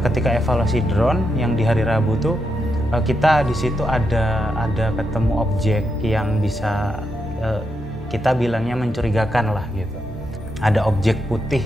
ketika evaluasi drone yang di hari Rabu tuh uh, kita di situ ada ada ketemu objek yang bisa uh, kita bilangnya mencurigakan lah gitu. Ada objek putih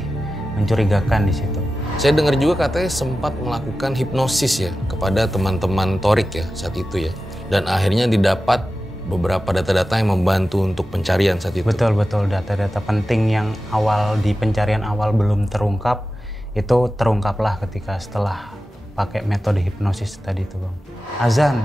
mencurigakan di situ. Saya dengar juga katanya sempat melakukan hipnosis ya kepada teman-teman Torik ya saat itu ya. Dan akhirnya didapat beberapa data-data yang membantu untuk pencarian saat itu. Betul betul data-data penting yang awal di pencarian awal belum terungkap itu terungkaplah ketika setelah pakai metode hipnosis tadi itu bang. Azan,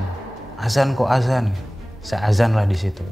azan kok azan, saya azan lah di situ.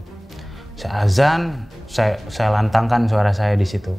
Saya azan, saya saya lantangkan suara saya di situ.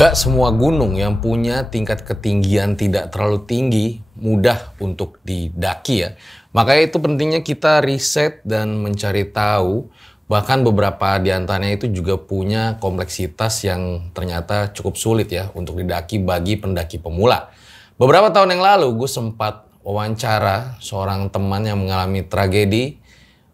Gak semua gunung yang punya tingkat ketinggian tidak terlalu tinggi mudah untuk didaki ya. Makanya itu pentingnya kita riset dan mencari tahu. Bahkan beberapa di antaranya itu juga punya kompleksitas yang ternyata cukup sulit ya untuk didaki bagi pendaki pemula. Beberapa tahun yang lalu gue sempat wawancara seorang teman yang mengalami tragedi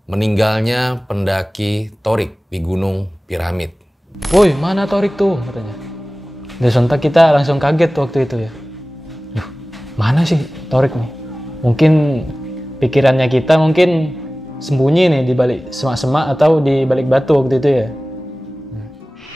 meninggalnya pendaki Torik di Gunung Piramid. Woi, mana Torik tuh katanya. Dan sontak kita langsung kaget waktu itu ya. Duh, mana sih Torik nih? Mungkin pikirannya kita mungkin sembunyi nih di balik semak-semak atau di balik batu waktu itu ya.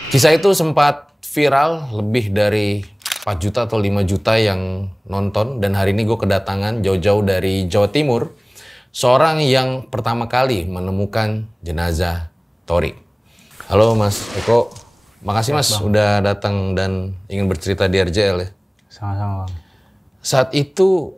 Kisah itu sempat viral lebih dari 4 juta atau 5 juta yang nonton dan hari ini gue kedatangan jauh-jauh dari Jawa Timur seorang yang pertama kali menemukan jenazah Torik. Halo Mas Eko, Makasih mas bang. udah datang dan ingin bercerita di RJL ya. Sama-sama bang. Saat itu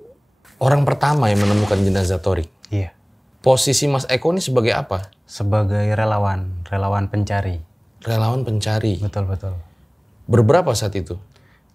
orang pertama yang menemukan jenazah Torik. Iya. Posisi Mas Eko ini sebagai apa? Sebagai relawan, relawan pencari. Relawan pencari. Betul betul. Berberapa saat itu?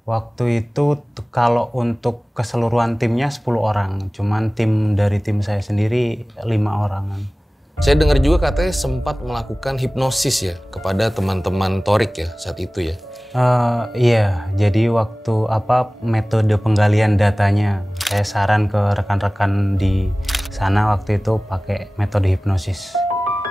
Waktu itu kalau untuk keseluruhan timnya 10 orang, cuman tim dari tim saya sendiri lima orangan. Saya dengar juga katanya sempat melakukan hipnosis ya kepada teman-teman Torik ya saat itu ya. Uh, iya, jadi waktu apa metode penggalian datanya, saya saran ke rekan-rekan di sana waktu itu pakai metode hipnosis.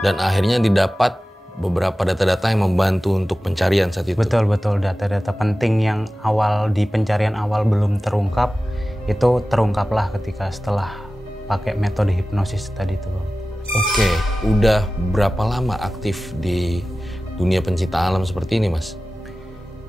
Dan akhirnya didapat beberapa data-data yang membantu untuk pencarian saat itu. Betul betul data-data penting yang awal di pencarian awal belum terungkap itu terungkaplah ketika setelah pakai metode hipnosis tadi itu, Bang. Oke, udah berapa lama aktif di dunia pencinta alam seperti ini, Mas?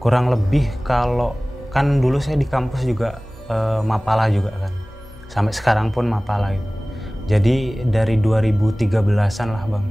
Kurang lebih kalau kan dulu saya di kampus juga e, Mapala juga kan. Sampai sekarang pun Mapala itu. Jadi dari 2013-an lah, Bang.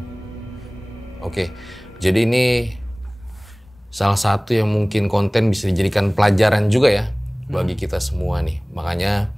Oke. Jadi ini salah satu yang mungkin konten bisa dijadikan pelajaran juga ya hmm. bagi kita semua nih. Makanya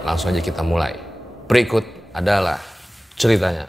langsung aja kita mulai. Berikut adalah ceritanya.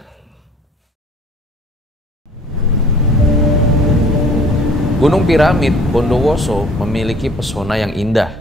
Gunung Piramid Bondowoso memiliki pesona yang indah.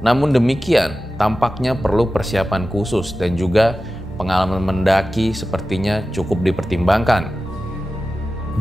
Namun demikian, tampaknya perlu persiapan khusus dan juga pengalaman mendaki sepertinya cukup dipertimbangkan.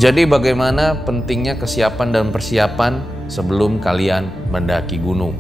Jadi bagaimana pentingnya kesiapan dan persiapan sebelum kalian mendaki gunung?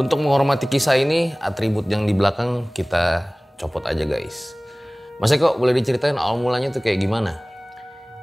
Untuk menghormati kisah ini, atribut yang di belakang kita copot aja guys. Mas Eko, boleh diceritain awal mulanya tuh kayak gimana?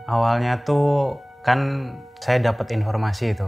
Awalnya tuh kan saya dapat informasi itu.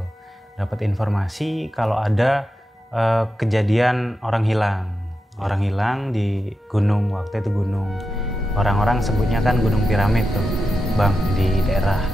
Dapat informasi kalau ada uh, kejadian orang hilang. Orang hilang di gunung, waktu itu gunung. Orang-orang sebutnya kan Gunung Piramid tuh, Bang, di daerah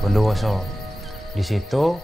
Bondowoso. Di situ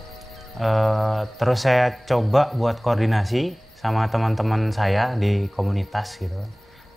Uh, terus saya coba buat koordinasi sama teman-teman saya di komunitas gitu.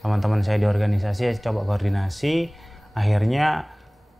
Teman-teman saya di organisasi saya coba koordinasi. Akhirnya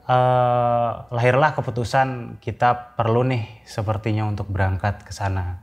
uh, lahirlah keputusan kita perlu nih sepertinya untuk berangkat ke sana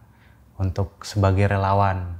untuk sebagai relawan.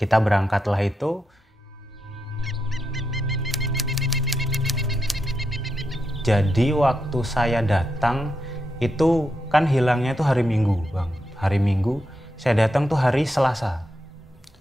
Kita berangkatlah itu. Jadi waktu saya datang itu kan hilangnya itu hari Minggu, Bang. Hari Minggu saya datang tuh hari Selasa.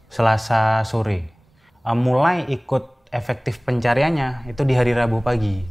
Selasa sore. Uh, mulai ikut efektif pencariannya itu di hari Rabu pagi.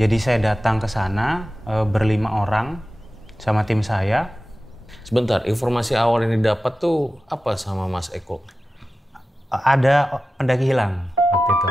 Jadi saya datang ke sana uh, berlima orang sama tim saya. Sebentar, informasi awal yang didapat tuh apa sama Mas Eko? Uh, ada pendaki hilang waktu itu.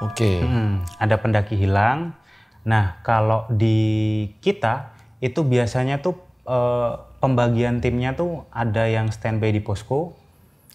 Oke. Hmm, ada pendaki hilang. Nah, kalau di kita itu biasanya tuh eh, pembagian timnya tuh ada yang standby di posko,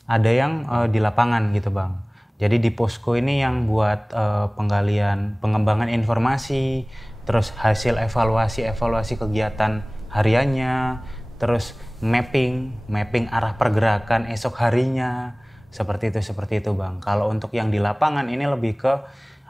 ada yang eh, di lapangan gitu, Bang. Jadi di posko ini yang buat eh, penggalian, pengembangan informasi, terus hasil evaluasi-evaluasi kegiatan hariannya, terus mapping, mapping arah pergerakan esok harinya, seperti itu seperti itu bang. Kalau untuk yang di lapangan ini lebih ke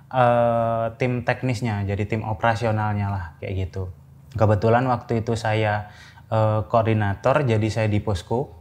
uh, tim teknisnya, jadi tim operasionalnya lah kayak gitu. Kebetulan waktu itu saya uh, koordinator, jadi saya di posko,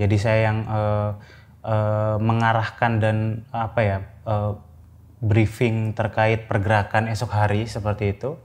jadi saya yang uh, uh, mengarahkan dan apa ya uh, briefing terkait pergerakan esok hari seperti itu.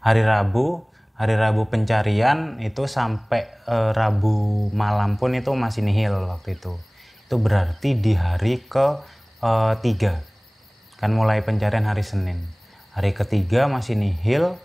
Hari Rabu, hari Rabu pencarian itu sampai uh, Rabu malam pun itu masih nihil waktu itu. Itu berarti di hari ke uh, tiga. Kan mulai pencarian hari Senin. Hari ketiga masih nihil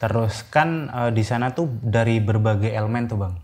terus kan uh, di sana tuh dari berbagai elemen tuh bang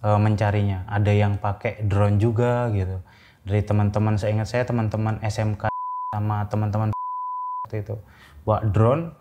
uh, mencarinya ada yang pakai drone juga gitu dari teman-teman saya ingat saya teman-teman SMK sama teman-teman waktu itu bawa drone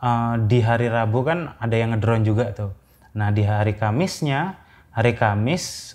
uh, di hari Rabu kan ada yang ngedrone juga tuh nah di hari Kamisnya hari Kamis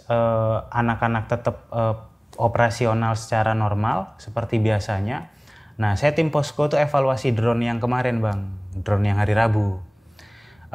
anak-anak uh, tetap uh, operasional secara normal seperti biasanya. Nah, saya tim posko tuh evaluasi drone yang kemarin, Bang. Drone yang hari Rabu.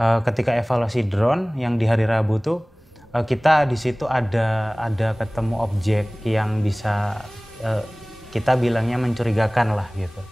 Uh, ketika evaluasi drone yang di hari Rabu tuh uh, kita di situ ada ada ketemu objek yang bisa uh, kita bilangnya mencurigakan lah gitu.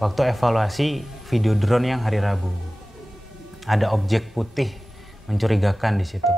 Waktu evaluasi video drone yang hari Rabu. Ada objek putih mencurigakan di situ.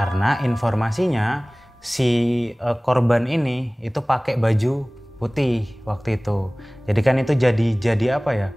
Karena informasinya si uh, korban ini itu pakai baju putih waktu itu. Jadi kan itu jadi jadi apa ya?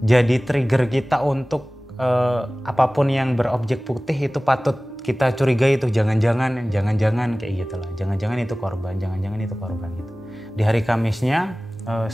Jadi trigger kita untuk uh, apa pun yang berobjek putih itu patut kita curigai itu jangan-jangan jangan-jangan kayak gitulah. Jangan-jangan itu korban, jangan-jangan itu korban gitu. Di hari Kamisnya uh,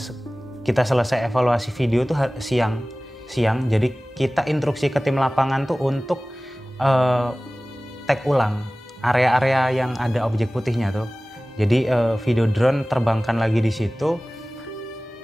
kita selesai evaluasi video tuh siang siang. Jadi kita instruksi ke tim lapangan tuh untuk uh, tag ulang area-area yang ada objek putihnya tuh. Jadi uh, video drone terbangkan lagi di situ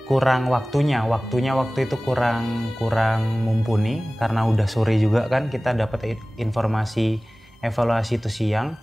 kurang waktunya, waktunya waktu itu kurang kurang mumpuni karena udah sore juga kan kita dapat informasi evaluasi itu siang.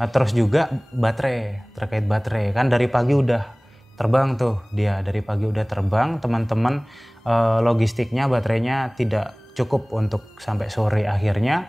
Uh, terus juga baterai terkait baterai. Kan dari pagi udah terbang tuh dia. Dari pagi udah terbang teman-teman uh, logistiknya baterainya tidak cukup untuk sampai sore. Akhirnya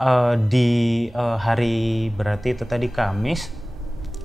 uh, di hari berarti itu tadi Kamis,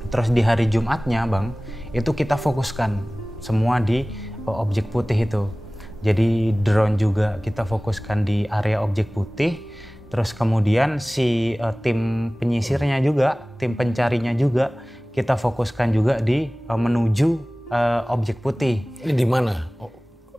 terus di hari Jumatnya bang, itu kita fokuskan semua di uh, objek putih itu. Jadi drone juga kita fokuskan di area objek putih, terus kemudian si uh, tim penyisirnya juga, tim pencarinya juga kita fokuskan juga di uh, menuju uh, objek putih. Ini di mana? Oh,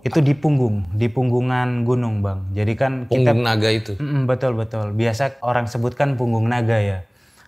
itu di punggung, di punggungan gunung, Bang. Jadi kan kita punggung naga itu. Mm, betul betul. Biasa orang sebutkan punggung naga ya.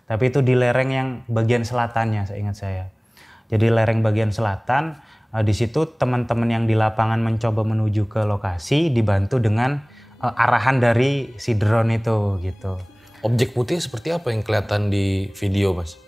Tapi itu di lereng yang bagian selatannya, saya ingat saya. Jadi lereng bagian selatan, uh, di situ teman-teman yang di lapangan mencoba menuju ke lokasi dibantu dengan uh, arahan dari si drone itu gitu. Objek putih seperti apa yang kelihatan di video, Mas?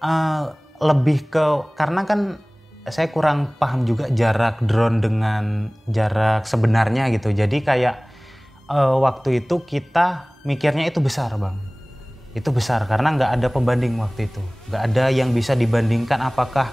Uh, lebih ke karena kan saya kurang paham juga jarak drone dengan jarak sebenarnya gitu. Jadi kayak uh, waktu itu kita mikirnya itu besar bang. Itu besar karena nggak ada pembanding waktu itu. Nggak ada yang bisa dibandingkan apakah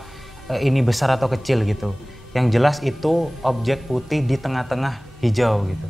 ini besar atau kecil gitu. Yang jelas itu objek putih di tengah-tengah hijau gitu.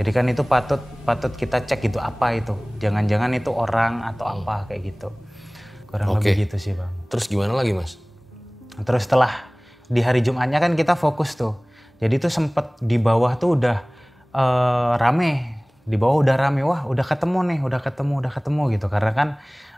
Jadi kan itu patut patut kita cek gitu apa itu. Jangan-jangan itu orang atau hmm. apa kayak gitu. Kurang okay. lebih gitu sih bang. Terus gimana lagi mas? Terus setelah di hari Jumatnya kan kita fokus tuh. Jadi tuh sempet di bawah tuh udah uh, rame. Di bawah udah rame, wah udah ketemu nih, udah ketemu, udah ketemu gitu. Karena kan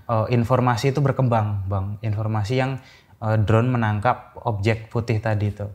uh, informasi itu berkembang, Bang. Informasi yang uh, drone menangkap objek putih tadi tuh.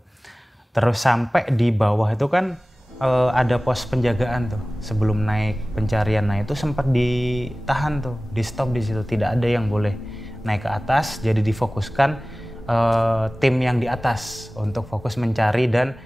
Terus sampai di bawah itu kan eh, ada pos penjagaan tuh sebelum naik pencarian. Nah itu sempat ditahan tuh, di stop di situ. Tidak ada yang boleh naik ke atas. Jadi difokuskan eh, tim yang di atas untuk fokus mencari dan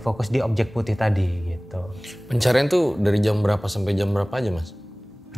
fokus di objek putih tadi gitu. Pencarian tuh dari jam berapa sampai jam berapa aja mas?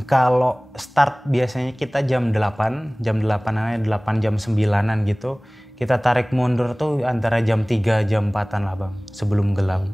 Kalau start biasanya kita jam 8, jam 8 namanya 8 jam 9-an gitu. Kita tarik mundur tuh antara jam 3 jam 4-an lah Bang, sebelum gelap.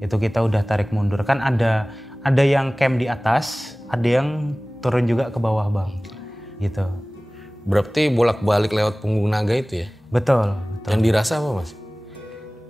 Itu kita udah tarik mundur. Kan ada ada yang camp di atas, ada yang turun juga ke bawah Bang. Gitu. Berarti bolak-balik lewat punggung naga itu ya? Betul. Yang dirasa apa mas?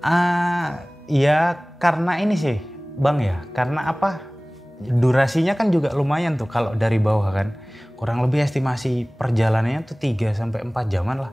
Ah, ya karena ini sih, Bang ya. Karena apa? Durasinya kan juga lumayan tuh kalau dari bawah kan. Kurang lebih estimasi perjalanannya tuh 3 sampai 4 jaman lah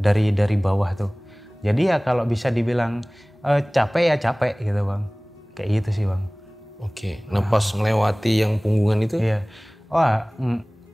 dari dari bawah tuh. Jadi ya kalau bisa dibilang eh, capek ya capek gitu, Bang. Kayak gitu sih, Bang. Oke, nah pas melewati yang punggungan itu, Iya. Wah,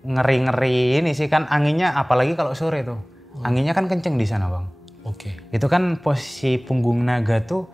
ngeri-ngeri ini sih kan anginnya apalagi kalau sore tuh. Anginnya kan kenceng di sana, Bang. oke. Itu kan posisi punggung naga tuh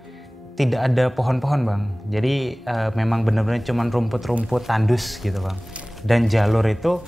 tidak ada pohon-pohon bang. Jadi eh, memang benar-benar cuman rumput-rumput tandus gitu bang. Dan jalur itu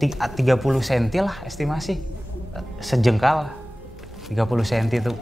ti- 30 cm lah estimasi. Sejengkal 30 cm itu.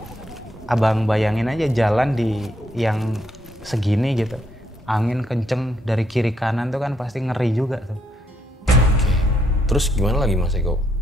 Abang bayangin aja jalan di yang segini gitu. Angin kenceng dari kiri kanan tuh kan pasti ngeri juga tuh. Terus gimana lagi mas Eko?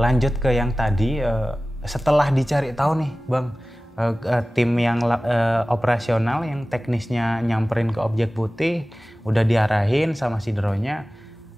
lanjut ke yang tadi eh, setelah dicari tahu nih bang eh, tim yang eh, operasional yang teknisnya nyamperin ke objek putih udah diarahin sama si dronya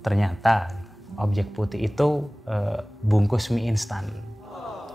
ternyata objek putih itu eh, bungkus mie instan.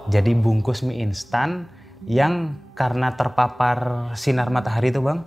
Jadi bungkus mie instan yang karena terpapar sinar matahari tuh bang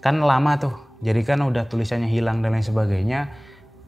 kan lama tuh. Jadi kan udah tulisannya hilang dan lain sebagainya.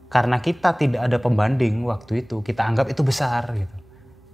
Karena kita tidak ada pembanding waktu itu kita anggap itu besar gitu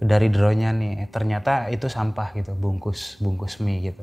dari drone-nya nih ternyata itu sampah gitu bungkus bungkus mie gitu.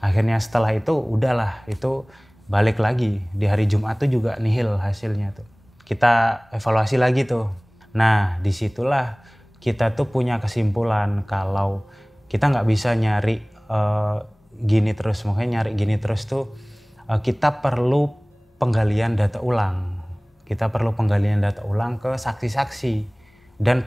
Akhirnya setelah itu udahlah itu balik lagi. Di hari Jumat tuh juga nihil hasilnya tuh. Kita evaluasi lagi tuh. Nah di situlah kita tuh punya kesimpulan kalau kita nggak bisa nyari eh, gini terus. Makanya nyari gini terus tuh eh, kita perlu penggalian data ulang. Kita perlu penggalian data ulang ke saksi-saksi dan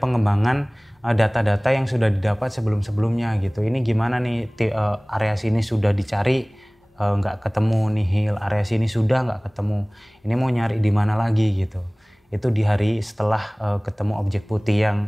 pengembangan eh, data-data yang sudah didapat sebelum-sebelumnya gitu. Ini gimana nih eh, area sini sudah dicari eh, nggak ketemu nihil, area sini sudah nggak ketemu. Ini mau nyari di mana lagi gitu. Itu di hari setelah eh, ketemu objek putih yang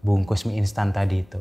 bungkus mie instan tadi itu.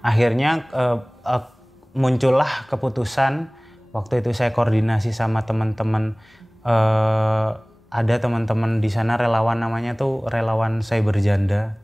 Akhirnya eh, eh, muncullah keputusan waktu itu saya koordinasi sama teman-teman eh, ada teman-teman di sana relawan namanya tuh relawan cyber janda.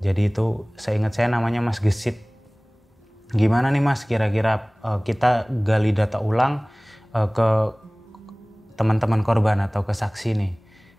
Jadi itu saya ingat saya namanya Mas Gesit. Gimana nih Mas kira-kira eh, kita gali data ulang eh, ke teman-teman korban atau ke saksi nih.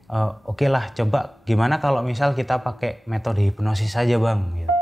Eh, Oke lah coba gimana kalau misal kita pakai metode hipnosis saja bang. Gitu.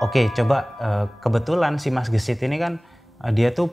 Oke coba eh, kebetulan si Mas Gesit ini kan dia tuh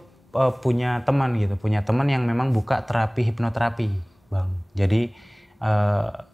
punya teman gitu, punya teman yang memang buka terapi hipnoterapi bang. Jadi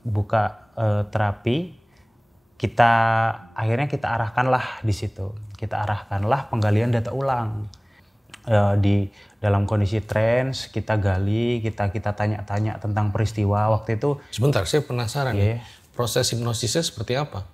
buka terapi kita akhirnya kita arahkanlah di situ. Kita arahkanlah penggalian data ulang Eh, di dalam kondisi trans kita gali, kita kita tanya-tanya tentang peristiwa waktu itu. Sebentar, saya penasaran Iya. nih. Proses hipnosisnya seperti apa?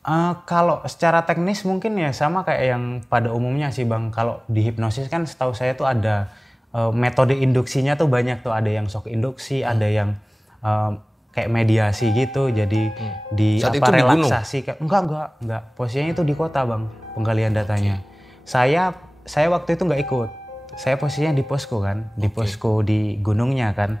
Eh, kalau secara teknis mungkin ya sama kayak yang pada umumnya sih bang. Kalau di hipnosis kan setahu saya tuh ada eh, metode induksinya tuh banyak tuh. Ada yang shock induksi, ada yang eh, kayak mediasi gitu. Jadi di Saat apa relaksasi. kayak- Enggak enggak enggak. Posisinya itu di kota bang penggalian datanya. Saya saya waktu itu nggak ikut. Saya posisinya di posko kan, di posko di gunungnya kan.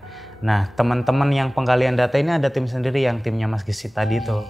Nah teman-teman yang penggalian data ini ada tim sendiri yang timnya Mas Gesit tadi tuh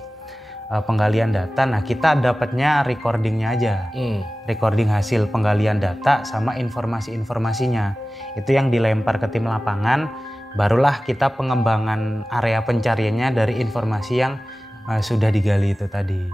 uh, penggalian data. Nah kita dapatnya recordingnya aja, Hmm. recording hasil penggalian data sama informasi-informasinya. Itu yang dilempar ke tim lapangan. Barulah kita pengembangan area pencariannya dari informasi yang uh, sudah digali itu tadi.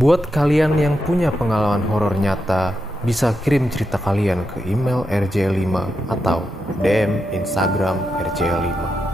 Buat kalian yang punya pengalaman horor nyata, bisa kirim cerita kalian ke email rj5 atau DM Instagram rj5.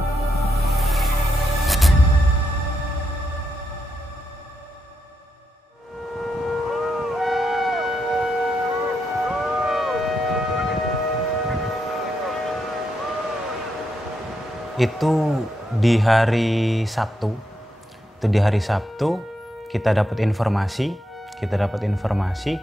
Itu di hari Sabtu. Itu di hari Sabtu kita dapat informasi, kita dapat informasi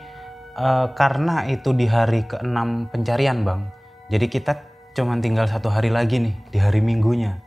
eh, karena itu di hari ke-6 pencarian, Bang. Jadi kita cuman tinggal satu hari lagi nih di hari Minggunya.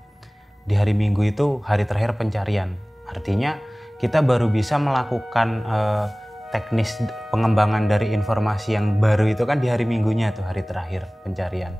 Di hari Minggu itu hari terakhir pencarian. Artinya kita baru bisa melakukan eh, teknis pengembangan dari informasi yang baru itu kan di hari Minggunya tuh hari terakhir pencarian.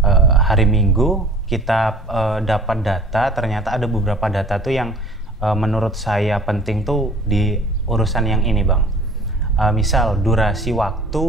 Eh, hari Minggu kita eh, dapat data. Ternyata ada beberapa data tuh yang eh, menurut saya penting tuh di urusan yang ini bang. Eh, misal durasi waktu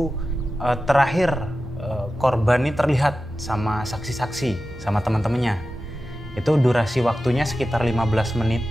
eh, terakhir eh, korban ini terlihat sama saksi-saksi sama teman-temannya. Itu durasi waktunya sekitar 15 menit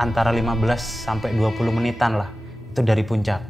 antara 15 sampai 20 menitan lah itu dari puncak.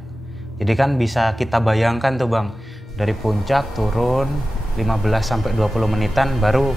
Jadi kan bisa kita bayangkan tuh bang dari puncak turun 15 sampai 20 menitan baru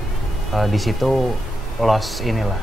eh, di situ loss inilah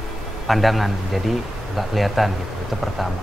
pandangan. Jadi nggak kelihatan gitu itu pertama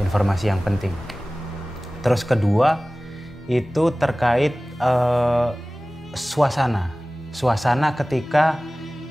informasi yang penting. Terus kedua itu terkait eh, suasana. Suasana ketika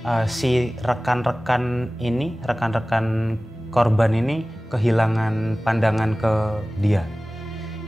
eh, si rekan-rekan ini rekan-rekan korban ini kehilangan pandangan ke dia.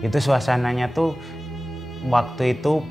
Itu suasananya tuh waktu itu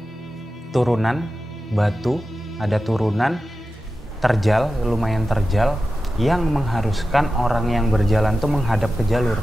turunan batu ada turunan terjal lumayan terjal yang mengharuskan orang yang berjalan tuh menghadap ke jalur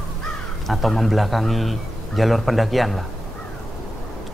atau membelakangi jalur pendakian lah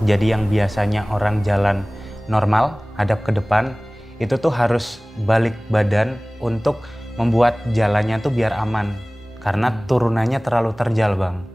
jadi yang biasanya orang jalan normal hadap ke depan itu tuh harus balik badan untuk membuat jalannya tuh biar aman karena turunannya terlalu terjal bang.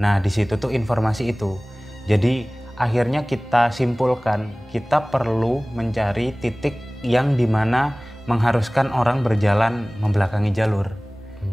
Nah di situ tuh informasi itu. Jadi akhirnya kita simpulkan kita perlu mencari titik yang di mana mengharuskan orang berjalan membelakangi jalur.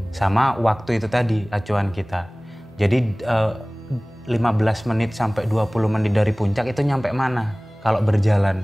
Sama waktu itu tadi acuan kita. Jadi eh, 15 menit sampai 20 menit dari puncak itu nyampe mana kalau berjalan.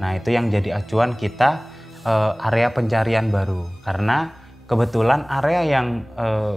Nah, itu yang jadi acuan kita eh, area pencarian baru karena kebetulan area yang eh,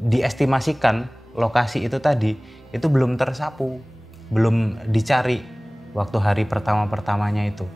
diestimasikan lokasi itu tadi itu belum tersapu, belum dicari waktu hari pertama-pertamanya itu.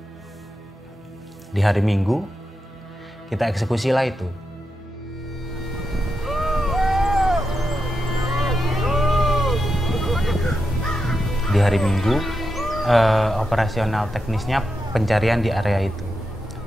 Di hari Minggu kita eksekusi lah itu. Di hari Minggu eh, operasional teknisnya pencarian di area itu.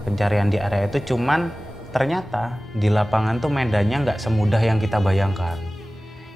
Pencarian di area itu cuman ternyata di lapangan tuh medannya nggak semudah yang kita bayangkan.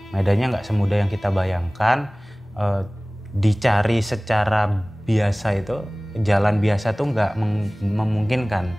Medannya nggak semudah yang kita bayangkan. Eh, dicari secara biasa itu jalan biasa tuh nggak memungkinkan.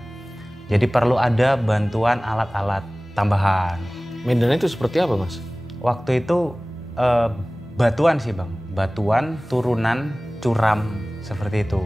Jadi perlu ada bantuan alat-alat tambahan. Medannya itu seperti apa, Mas? Waktu itu eh, batuan sih bang, batuan turunan curam seperti itu.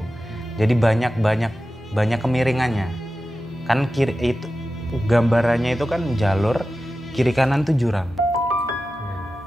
Jadi banyak banyak banyak kemiringannya. Kan kiri itu gambarannya itu kan jalur kiri kanan tuh jurang.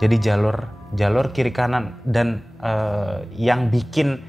Jadi jalur jalur kiri kanan dan eh, yang bikin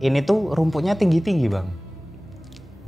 ini tuh rumputnya tinggi tinggi bang.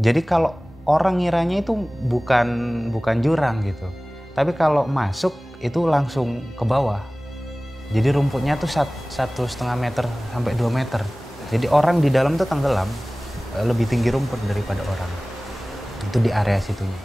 Jadi kalau orang ngiranya itu bukan bukan jurang gitu, tapi kalau masuk itu langsung ke bawah. Jadi rumputnya tuh sat- satu setengah meter sampai 2 meter. Jadi orang di dalam tuh tenggelam eh, lebih tinggi rumput daripada orang. Itu di area situnya.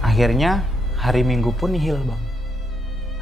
Akhirnya hari Minggu pun nihil bang.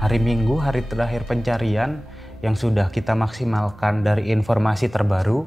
Hari Minggu hari terakhir pencarian yang sudah kita maksimalkan dari informasi terbaru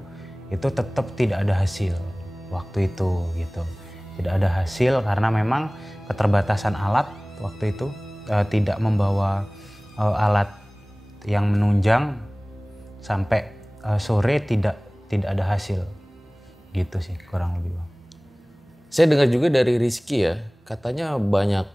itu tetap tidak ada hasil waktu itu gitu. Tidak ada hasil karena memang keterbatasan alat waktu itu eh, tidak membawa eh, alat yang menunjang sampai eh, sore tidak tidak ada hasil gitu sih kurang lebih bang. Saya dengar juga dari Rizky ya, katanya banyak,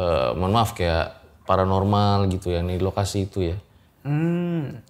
eh, mohon maaf kayak paranormal gitu ya di lokasi itu ya. Hmm,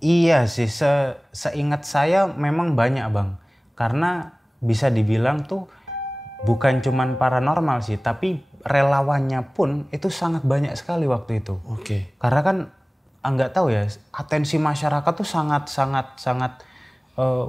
iya sih, se seingat saya memang banyak bang. Karena bisa dibilang tuh bukan cuman paranormal sih, tapi relawannya pun itu sangat banyak sekali waktu itu. Oke. Karena kan ah, nggak tahu ya, atensi masyarakat tuh sangat sangat sangat eh,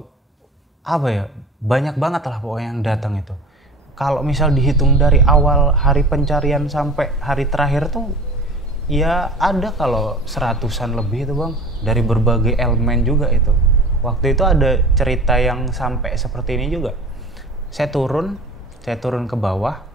apa ya, banyak banget lah pokoknya yang datang itu. Kalau misal dihitung dari awal hari pencarian sampai hari terakhir tuh Ya ada kalau seratusan lebih itu bang. Dari berbagai elemen juga itu. Waktu itu ada cerita yang sampai seperti ini juga. Saya turun, saya turun ke bawah.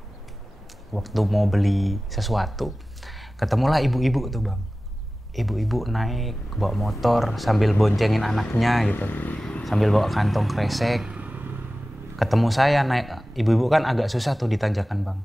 Waktu mau beli sesuatu ketemulah ibu-ibu tuh bang. Ibu-ibu naik bawa motor sambil boncengin anaknya gitu. Sambil bawa kantong kresek. Ketemu saya naik ibu-ibu kan agak susah tuh ditanjakan bang.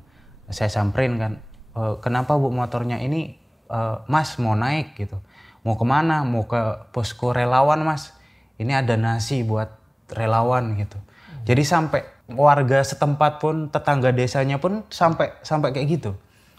Saya samperin kan "E, kenapa bu motornya ini "E, mas mau naik gitu. Mau ke mana mau ke posko relawan mas. Ini ada nasi buat relawan gitu. Jadi sampai warga setempat pun tetangga desanya pun sampai sampai kayak gitu.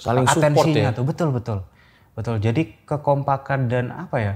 Saling support atensinya ya? tuh betul betul. Betul. Jadi kekompakan dan apa ya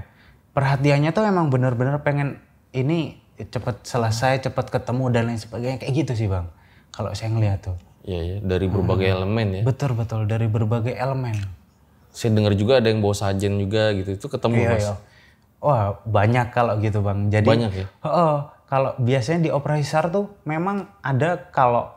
perhatiannya tuh emang bener-bener pengen ini cepet selesai cepet ketemu dan lain sebagainya. Kayak gitu sih bang kalau saya ngeliat tuh. Iya ya, dari berbagai Hmm. elemen ya. betul betul. Dari berbagai elemen Saya dengar juga ada yang bawa sajen juga gitu. Itu ketemu Iya, Mas. iya. wah banyak kalau gitu bang jadi Banyak ya? Heeh, kalau biasanya di operasi sar tuh memang ada kalau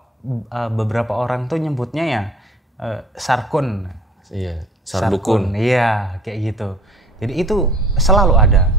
uh, beberapa orang tuh nyebutnya ya uh, sarkun Iya, sardukun. Iya, kayak gitu. Jadi itu selalu ada.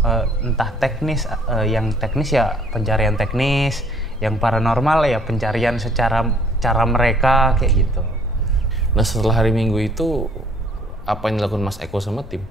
Eh, entah teknis, eh, yang teknis ya pencarian teknis, yang paranormal ya pencarian secara cara mereka kayak gitu. Nah setelah hari Minggu itu apa yang dilakukan Mas Eko sama tim?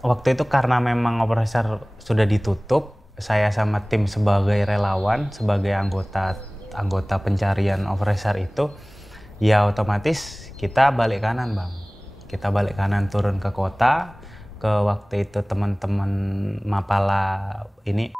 Waktu itu karena memang operasi SAR sudah ditutup, saya sama tim sebagai relawan, sebagai anggota anggota pencarian operasi SAR itu, ya otomatis kita balik kanan bang. Kita balik kanan turun ke kota, ke waktu itu teman-teman Mapala ini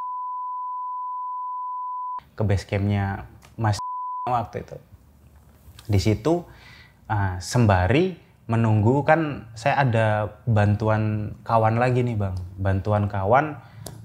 ke base campnya Mas waktu itu. Di situ ah, sembari menunggu kan saya ada bantuan kawan lagi nih bang, bantuan kawan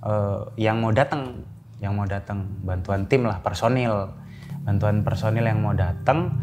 eh, yang mau datang, yang mau datang, bantuan tim lah personil, bantuan personil yang mau datang,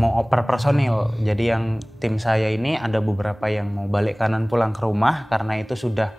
mau oper personil. Jadi yang tim saya ini ada beberapa yang mau balik kanan pulang ke rumah karena itu sudah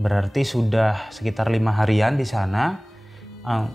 berarti sudah sekitar lima harian di sana eh,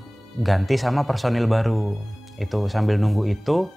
ganti sama personil baru. Itu sambil nunggu itu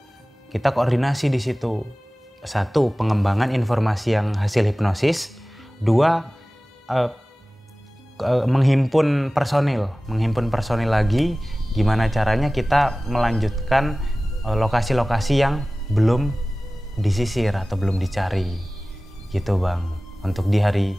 kita koordinasi di situ. Satu, pengembangan informasi yang hasil hipnosis. Dua, eh, ke- menghimpun personil, menghimpun personil lagi. Gimana caranya kita melanjutkan eh, lokasi-lokasi yang belum disisir atau belum dicari, gitu bang. Untuk di hari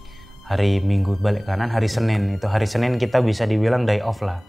hari Minggu balik kanan, hari Senin itu hari Senin kita bisa dibilang day off lah.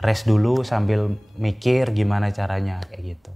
Rest dulu sambil mikir gimana caranya kayak gitu.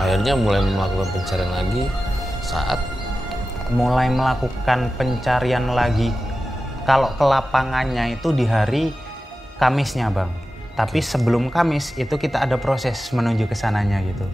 Akhirnya mulai melakukan pencarian lagi saat mulai melakukan pencarian lagi. Kalau ke lapangannya itu di hari Kamisnya bang. Tapi sebelum Kamis itu kita ada proses menuju ke sananya gitu.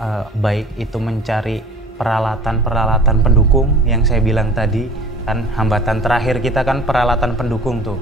Eh, baik itu mencari peralatan-peralatan pendukung yang saya bilang tadi kan hambatan terakhir kita kan peralatan pendukung tuh.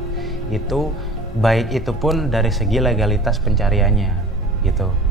Itu baik itu pun dari segi legalitas pencariannya gitu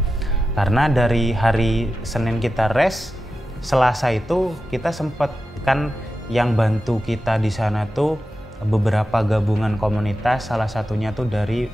karena dari hari Senin kita rest Selasa itu kita sempat kan yang bantu kita di sana tuh beberapa gabungan komunitas salah satunya tuh dari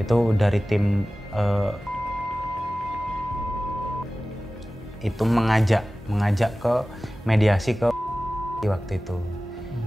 itu dari tim eh, itu mengajak mengajak ke mediasi ke waktu itu.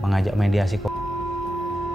Mengajak mediasi ke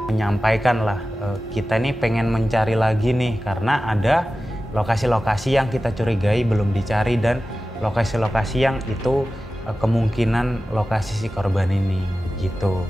menyampaikan lah eh, kita nih pengen mencari lagi nih karena ada lokasi-lokasi yang kita curigai belum dicari dan lokasi-lokasi yang itu eh, kemungkinan lokasi si korban ini gitu.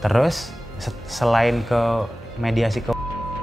Terus se- selain ke mediasi ke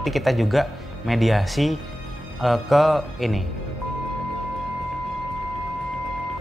kita juga mediasi eh, ke ini.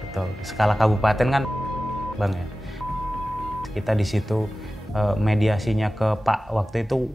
Betul skala kabupaten kan bang ya. Kita di situ eh, mediasinya ke Pak waktu itu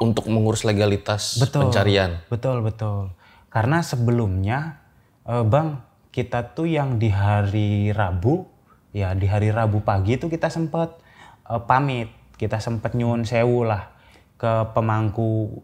untuk mengurus legalitas Betul. pencarian. Betul, betul. Karena sebelumnya, eh, Bang, kita tuh yang di hari Rabu, ya di hari Rabu pagi itu kita sempat eh, pamit. Kita sempat nyuwun sewu lah ke pemangku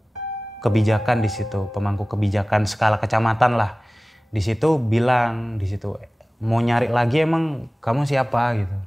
kebijakan di situ, pemangku kebijakan skala kecamatan lah. Di situ bilang, di situ mau nyari lagi emang kamu siapa gitu.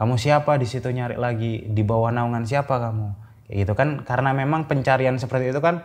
Kamu siapa di situ nyari lagi di bawah naungan siapa kamu? Kayak gitu kan karena memang pencarian seperti itu kan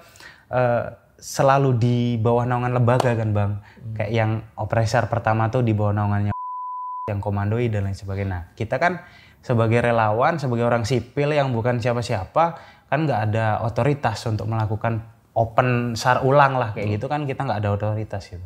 eh, selalu di bawah naungan lembaga kan bang. Kayak yang operesar pertama tuh di bawah naungannya yang komandoi dan lain sebagainya. Nah, kita kan sebagai relawan, sebagai orang sipil yang bukan siapa-siapa, kan nggak ada otoritas untuk melakukan open sar ulang lah kayak gitu kan kita nggak ada otoritas gitu.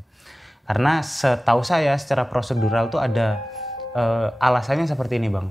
Karena setahu saya secara prosedural tuh ada uh, alasannya seperti ini bang.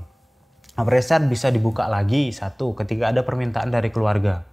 Apresar bisa dibuka lagi satu ketika ada permintaan dari keluarga.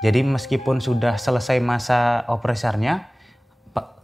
Jadi meskipun sudah selesai masa opresarnya,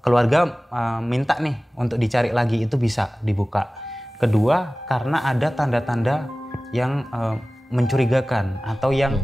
keluarga uh, minta nih untuk dicari lagi itu bisa dibuka. Kedua, karena ada tanda-tanda yang uh, mencurigakan atau yang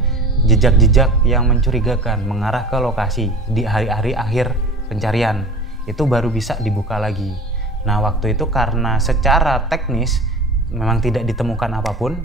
jejak-jejak yang mencurigakan mengarah ke lokasi di hari-hari akhir pencarian itu baru bisa dibuka lagi. Nah, waktu itu karena secara teknis memang tidak ditemukan apa pun,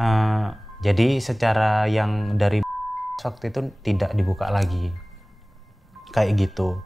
uh, jadi secara yang dari waktu itu tidak dibuka lagi. Kayak gitu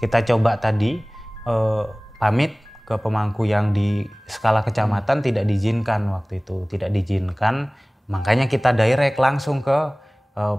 kita coba tadi uh, pamit ke pemangku yang di skala kecamatan hmm. tidak diizinkan waktu itu tidak diizinkan makanya kita direct langsung ke uh,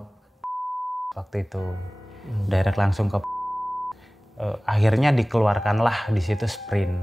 waktu itu hmm. direct langsung ke uh, akhirnya dikeluarkanlah di situ sprint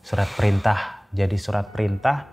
surat perintah jadi surat perintah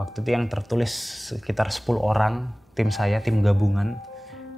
waktu itu yang tertulis sekitar 10 orang tim saya tim gabungan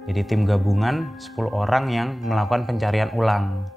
jadi tim gabungan 10 orang yang melakukan pencarian ulang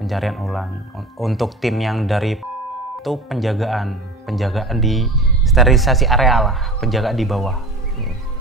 pencarian ulang. Untuk tim yang dari itu penjagaan, penjagaan di sterilisasi area lah, penjaga di bawah.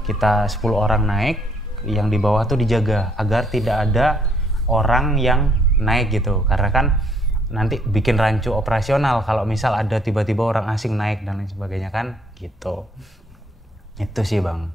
Kita 10 orang naik, yang di bawah tuh dijaga agar tidak ada orang yang naik gitu. Karena kan nanti bikin rancu operasional kalau misal ada tiba-tiba orang asing naik dan lain sebagainya kan gitu. Itu sih, Bang.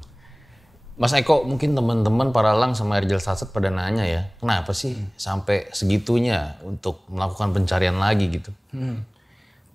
Mas Eko, mungkin teman-teman para lang sama Erjel Saset pada nanya ya, kenapa sih hmm. sampai segitunya untuk melakukan pencarian lagi gitu? Hmm.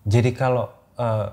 Jadi kalau uh,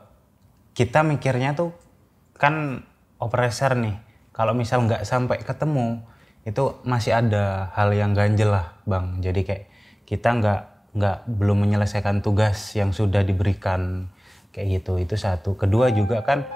kita mikirnya tuh kan operator nih, kalau misal nggak sampai ketemu itu masih ada hal yang ganjel lah, bang. Jadi kayak kita nggak nggak belum menyelesaikan tugas yang sudah diberikan kayak gitu. Itu satu. Kedua juga kan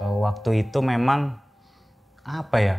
uh, waktu itu memang apa ya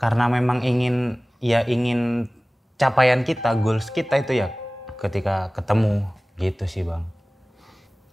karena memang ingin ya ingin capaian kita goals kita itu ya ketika ketemu gitu sih bang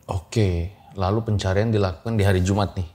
oke lalu pencarian dilakukan di hari Jumat nih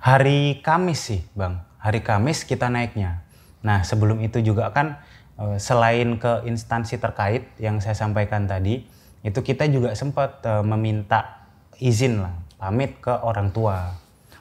hari Kamis sih bang hari Kamis kita naiknya nah sebelum itu juga kan eh, selain ke instansi terkait yang saya sampaikan tadi itu kita juga sempat eh, meminta izin lah pamit ke orang tua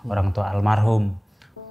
orang tua almarhum.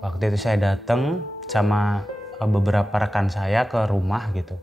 Waktu itu saya datang sama eh, beberapa rekan saya ke rumah gitu.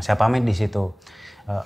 Saya pamit di situ. Uh,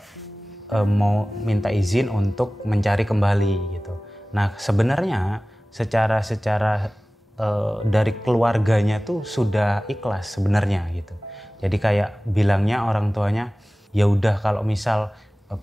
uh, mau minta izin untuk mencari kembali gitu. Nah sebenarnya secara secara uh, dari keluarganya tuh sudah ikhlas sebenarnya gitu. Jadi kayak bilangnya orang tuanya ya udah kalau misal uh,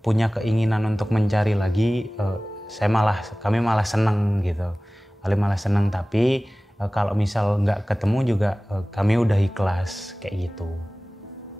punya keinginan untuk mencari lagi uh, saya malah kami malah seneng gitu. Kali malah seneng tapi kalau misal nggak ketemu juga kami udah ikhlas kayak gitu.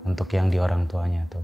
Untuk yang di orang tuanya tuh.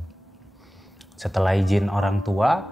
Setelah izin orang tua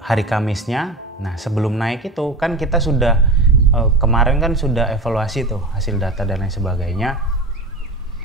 hari Kamisnya nah sebelum naik itu kan kita sudah uh, kemarin kan sudah evaluasi tuh hasil data dan lain sebagainya.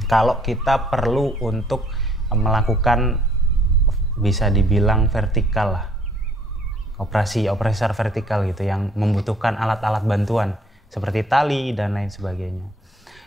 Kalau kita perlu untuk melakukan bisa dibilang vertikal lah. Operasi operasi vertikal gitu yang membutuhkan alat-alat bantuan seperti tali dan lain sebagainya.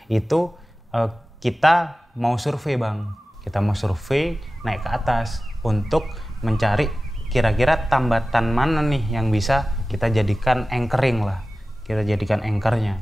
Itu uh, kita mau survei bang, kita mau survei naik ke atas untuk mencari kira-kira tambatan mana nih yang bisa kita jadikan anchoring lah, kita jadikan anchornya.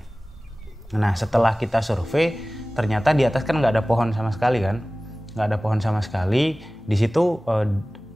Nah setelah kita survei ternyata di atas kan nggak ada pohon sama sekali kan, nggak ada pohon sama sekali. Di situ uh,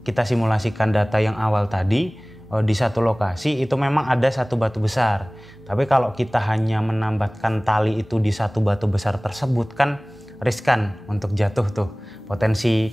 kita simulasikan data yang awal tadi uh, di satu lokasi itu memang ada satu batu besar tapi kalau kita hanya menambahkan tali itu di satu batu besar tersebut kan riskan untuk jatuh tuh. Potensi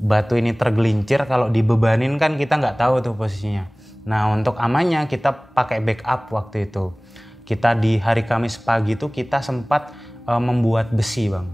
batu ini tergelincir kalau dibebanin kan kita nggak tahu tuh posisinya. Nah untuk amannya kita pakai backup waktu itu. Kita di hari Kamis pagi itu kita sempat uh, membuat besi bang.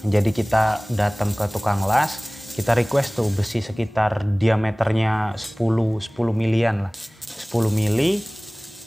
Jadi kita datang ke tukang las, kita request tuh besi sekitar diameternya 10 10 milian lah. 10 mili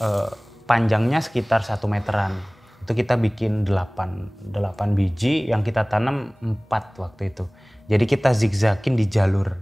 uh, panjangnya sekitar satu meteran itu kita bikin 8 8 biji yang kita tanam 4 waktu itu jadi kita zigzagin di jalur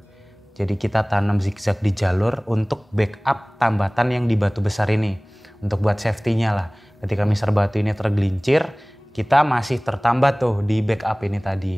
Jadi kita tanam zigzag di jalur untuk backup tambatan yang di batu besar ini. Untuk buat safety-nya lah. Ketika miser batu ini tergelincir, kita masih tertambat tuh di backup ini tadi.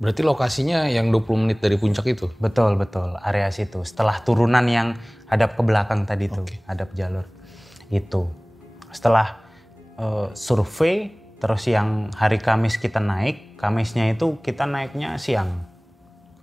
Berarti lokasinya yang 20 menit dari puncak itu? Betul, betul. Area situ. Setelah turunan yang hadap ke belakang tadi tuh, hadap jalur. Itu. Setelah eh, survei, terus yang hari Kamis kita naik, Kamisnya itu kita naiknya siang.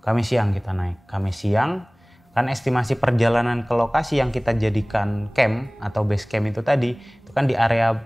Kamis siang kita naik. Kamis siang, kan estimasi perjalanan ke lokasi yang kita jadikan camp atau base camp itu tadi, itu kan di area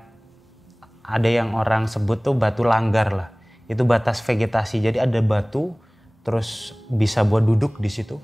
ada yang orang sebut tuh batu langgar lah. Itu batas vegetasi. Jadi ada batu terus bisa buat duduk di situ.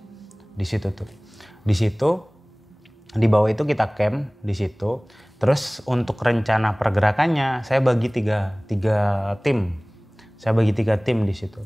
Di situ tuh. Di situ di bawah itu kita camp di situ. Terus untuk rencana pergerakannya saya bagi tiga, tiga tim. Saya bagi tiga tim di situ.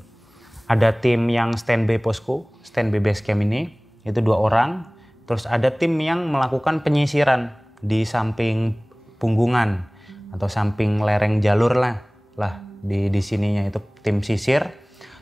Ada tim yang standby posko, standby base camp ini, itu dua orang. Terus ada tim yang melakukan penyisiran di samping punggungan atau samping lereng jalur lah, lah di di sininya itu tim sisir.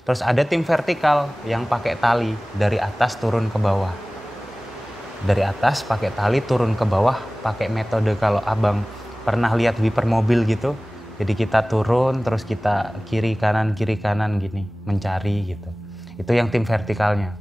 Terus ada tim vertikal yang pakai tali dari atas turun ke bawah. Dari atas pakai tali turun ke bawah pakai metode kalau abang pernah lihat wiper mobil gitu. Jadi kita turun terus kita kiri kanan kiri kanan gini mencari gitu. Itu yang tim vertikalnya.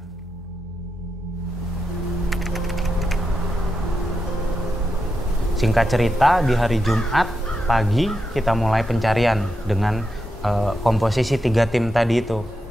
Singkat cerita di hari Jumat pagi kita mulai pencarian dengan eh, komposisi tiga tim tadi itu.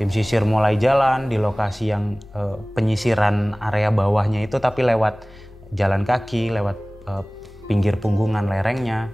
Tim sisir mulai jalan di lokasi yang eh, penyisiran area bawahnya itu tapi lewat jalan kaki, lewat eh, pinggir punggungan lerengnya.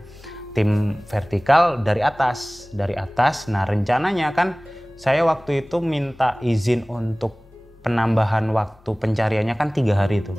Tim vertikal dari atas, dari atas. Nah rencananya kan saya waktu itu minta izin untuk penambahan waktu pencariannya kan tiga hari itu.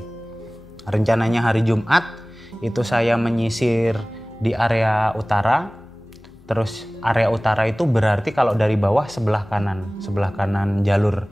Rencananya hari Jumat itu saya menyisir di area utara. Terus area utara itu berarti kalau dari bawah sebelah kanan, sebelah kanan jalur.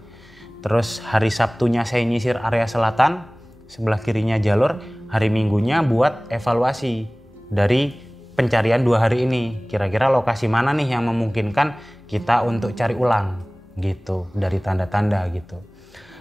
Terus hari Sabtunya saya nyisir area selatan, sebelah kirinya jalur. Hari Minggunya buat evaluasi dari pencarian dua hari ini. Kira-kira lokasi mana nih yang memungkinkan kita untuk cari ulang gitu dari tanda-tanda gitu.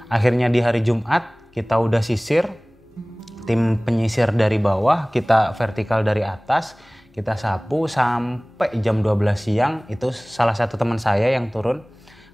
Akhirnya di hari Jumat kita udah sisir tim penyisir dari bawah, kita vertikal dari atas, kita sapu sampai jam 12 siang itu salah satu teman saya yang turun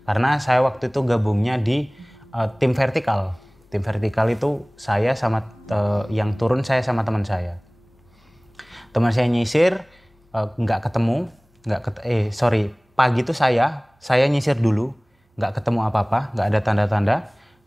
karena saya waktu itu gabungnya di uh, tim vertikal. Tim vertikal itu saya sama uh, yang turun saya sama teman saya. Teman saya nyisir uh, nggak ketemu, nggak ket eh sorry pagi itu saya saya nyisir dulu nggak ketemu apa-apa, nggak ada tanda-tanda.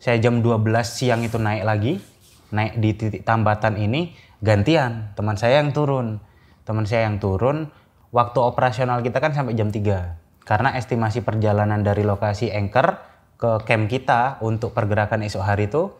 Saya jam 12 siang itu naik lagi, naik di titik tambatan ini gantian teman saya yang turun teman saya yang turun waktu operasional kita kan sampai jam 3 karena estimasi perjalanan dari lokasi anchor ke camp kita untuk pergerakan esok hari itu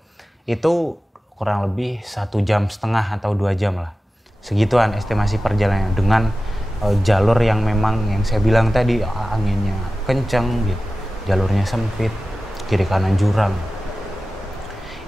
itu kurang lebih satu jam setengah atau dua jam lah. Segituan estimasi perjalanan dengan uh, jalur yang memang yang saya bilang tadi anginnya kenceng gitu jalurnya sempit kiri kanan jurang.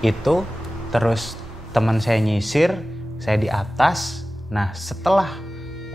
Itu terus teman saya nyisir saya di atas. Nah setelah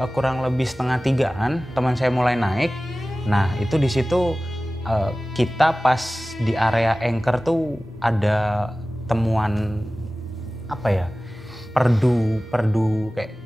uh, kurang lebih setengah tigaan teman saya mulai naik. Nah itu di situ uh, kita pas di area anchor tuh ada temuan apa ya perdu perdu kayak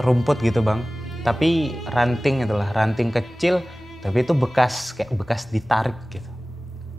rumput gitu bang. Tapi ranting itulah ranting kecil tapi itu bekas kayak bekas ditarik gitu.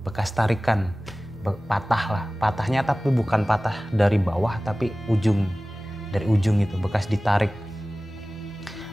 Bekas tarikan. Patah lah. Patahnya tapi bukan patah dari bawah tapi ujung. Dari ujung itu bekas ditarik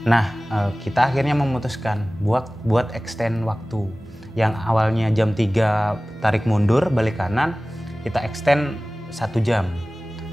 nah kita akhirnya memutuskan buat buat extend waktu. Yang awalnya jam 3 tarik mundur balik kanan kita extend satu jam.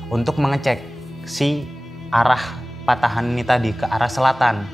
Untuk mengecek si arah patahan ini tadi ke arah selatan.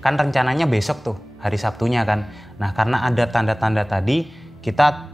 Kan rencananya besok tuh hari Sabtunya kan. Nah karena ada tanda-tanda tadi kita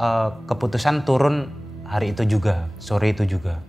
uh, keputusan turun hari itu juga, sore itu juga.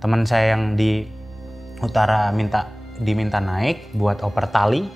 Teman saya yang di utara minta diminta naik buat oper tali.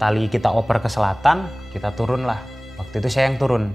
Tali kita oper ke selatan, kita turun lah. Waktu itu saya yang turun.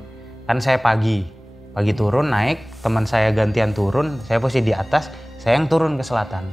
Kan saya pagi. Pagi turun naik, teman saya gantian turun, saya posisi di atas, saya yang turun ke selatan.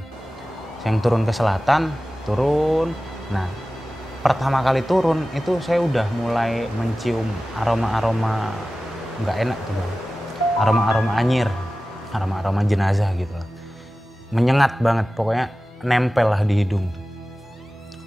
Saya yang turun ke selatan, turun. Nah, pertama kali turun itu saya udah mulai mencium aroma-aroma nggak enak tuh bang aroma aroma anyir aroma-aroma jenazah gitu lah. Menyengat banget pokoknya nempel lah di hidung.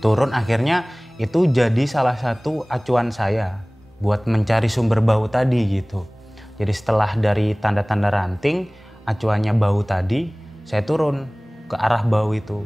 Turun akhirnya itu jadi salah satu acuan saya buat mencari sumber bau tadi gitu. Jadi setelah dari tanda-tanda ranting, acuannya bau tadi, saya turun ke arah bau itu.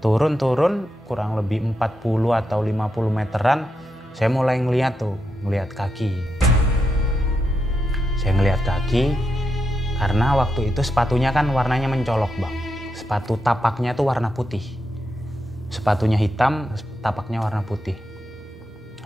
Turun-turun kurang lebih 40 atau 50 meteran, saya mulai ngeliat tuh, ngeliat kaki. Saya ngeliat kaki, karena waktu itu sepatunya kan warnanya mencolok bang. Sepatu tapaknya tuh warna putih. Sepatunya hitam, tapaknya warna putih.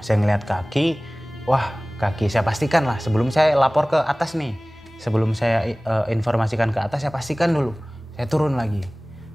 Saya ngeliat kaki, wah kaki saya pastikan lah sebelum saya lapor ke atas nih. Sebelum saya uh, informasikan ke atas, saya pastikan dulu. Saya turun lagi.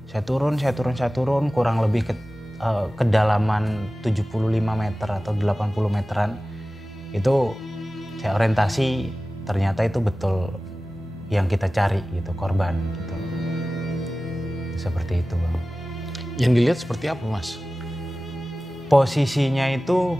Saya turun, saya turun, saya turun, kurang lebih ke uh, kedalaman 75 meter atau 80 meteran. Itu saya orientasi ternyata itu betul yang kita cari gitu korban gitu seperti itu bang yang dilihat seperti apa mas? Posisinya itu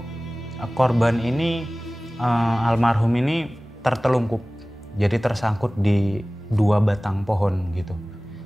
korban ini uh, almarhum ini tertelungkup. Jadi tersangkut di dua batang pohon gitu.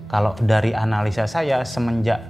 Kalau dari analisa saya semenjak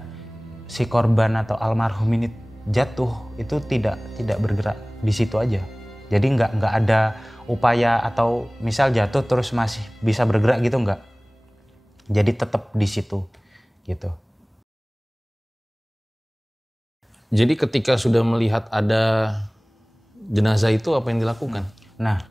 si korban atau almarhum ini jatuh itu tidak tidak bergerak. Di situ aja. Jadi nggak nggak ada upaya atau misal jatuh terus masih bisa bergerak gitu enggak. Jadi tetap di situ gitu. Jadi ketika sudah melihat ada jenazah itu apa yang dilakukan? Nah,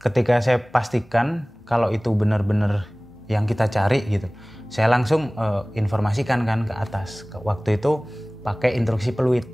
ketika saya pastikan kalau itu benar-benar yang kita cari gitu, saya langsung uh, informasikan kan ke atas. Waktu itu pakai instruksi peluit.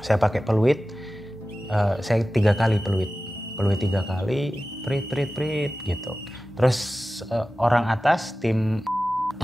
Saya pakai peluit, uh, saya tiga kali peluit peluit tiga kali prit prit prit gitu terus uh, orang atas tim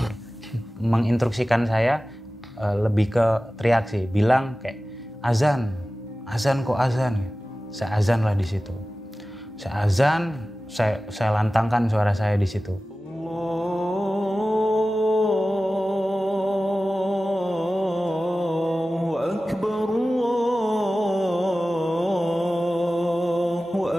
menginstruksikan saya uh, lebih ke teriak sih bilang kayak azan azan kok azan? Saya azan lah di situ. Saya azan saya saya lantangkan suara saya di situ.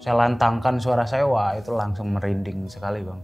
Saya lantangkan suara saya wah itu langsung merinding sekali bang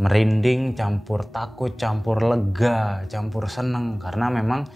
merinding campur takut campur lega campur seneng. Karena memang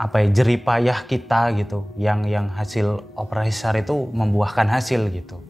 apa ya jeripayah kita gitu yang yang hasil operasi SAR itu membuahkan hasil gitu.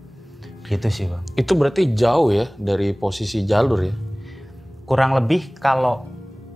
Gitu sih bang. Itu berarti jauh ya dari posisi jalur ya? Kurang lebih kalau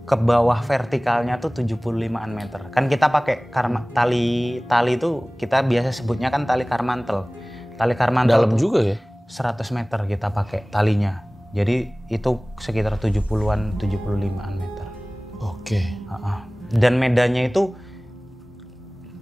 ke bawah vertikalnya tuh 75an meter. Kan kita pakai karma, tali tali itu kita biasa sebutnya kan tali karmantel. Tali karmantel dalam juga ya? 100 meter kita pakai talinya. Jadi itu sekitar 70-an, 75-an meter. Oke. Okay. Uh -uh. Dan medannya itu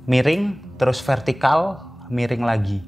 miring, terus vertikal, miring lagi.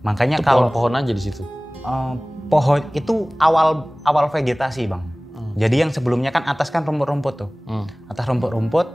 Makanya itu kalau pohon-pohon aja di situ. Uh, pohon itu awal awal vegetasi, Bang. Hmm. Jadi yang sebelumnya kan atas kan rumput-rumput tuh. Hmm. Atas rumput-rumput,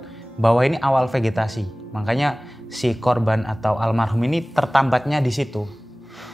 bawah ini awal vegetasi. Makanya si korban atau almarhum ini tertambatnya di situ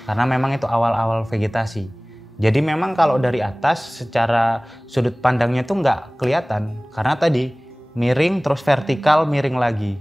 karena memang itu awal-awal vegetasi. Jadi memang kalau dari atas secara sudut pandangnya itu nggak kelihatan karena tadi miring terus vertikal miring lagi.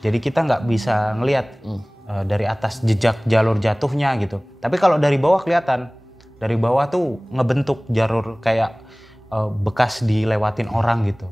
Jadi kita nggak bisa ngelihat hmm. uh, dari atas jejak jalur jatuhnya gitu. Tapi kalau dari bawah kelihatan. Dari bawah tuh ngebentuk jalur kayak uh, bekas dilewatin orang gitu.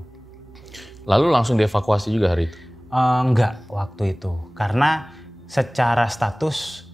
Lalu langsung dievakuasi juga hari itu? Uh, enggak waktu itu karena secara status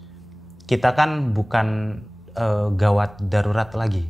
kita kan bukan uh, gawat darurat lagi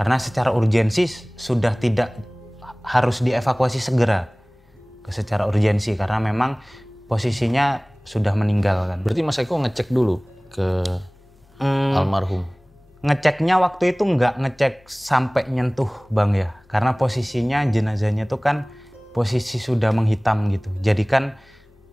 karena secara urgensi sudah tidak harus dievakuasi segera ke secara urgensi karena memang posisinya sudah meninggal kan. Berarti Mas Eko ngecek dulu ke hmm, almarhum. Ngeceknya waktu itu nggak ngecek sampai nyentuh bang ya, karena posisinya jenazahnya itu kan posisi sudah menghitam gitu. Jadi kan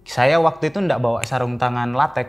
saya waktu itu nggak bawa sarung tangan latek,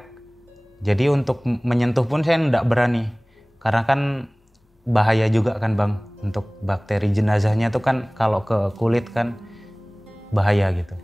jadi untuk menyentuh pun saya tidak berani karena kan bahaya juga kan bang untuk bakteri jenazahnya tuh kan kalau ke kulit kan bahaya gitu.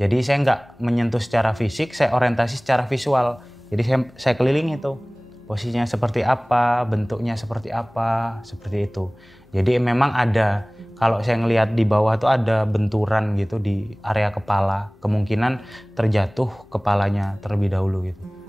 Jadi saya nggak menyentuh secara fisik, saya orientasi secara visual. Jadi saya, saya keliling itu posisinya seperti apa, bentuknya seperti apa, seperti itu. Jadi memang ada kalau saya ngelihat di bawah tuh ada benturan gitu di area kepala, kemungkinan terjatuh kepalanya terlebih dahulu gitu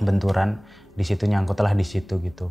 benturan di situ nyangkutlah di situ gitu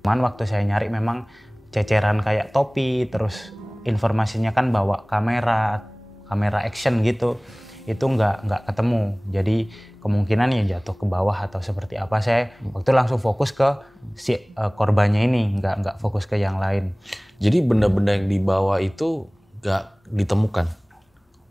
Cuman waktu saya nyari memang ceceran kayak topi, terus informasinya kan bawa kamera, kamera action gitu, itu nggak nggak ketemu. Jadi kemungkinan ya jatuh ke bawah atau seperti apa. Saya waktu langsung fokus ke si uh, korbannya ini, nggak nggak fokus ke yang lain. Jadi benda-benda yang dibawa itu nggak ditemukan?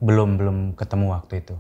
Belum belum ketemu waktu itu.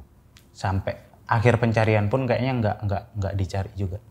Sampai akhir pencarian pun kayaknya nggak nggak nggak dicari juga.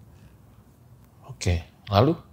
Oke, lalu?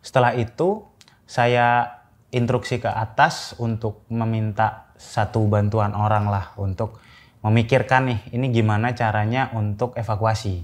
Setelah itu saya instruksi ke atas untuk meminta satu bantuan orang lah untuk memikirkan nih ini gimana caranya untuk evakuasi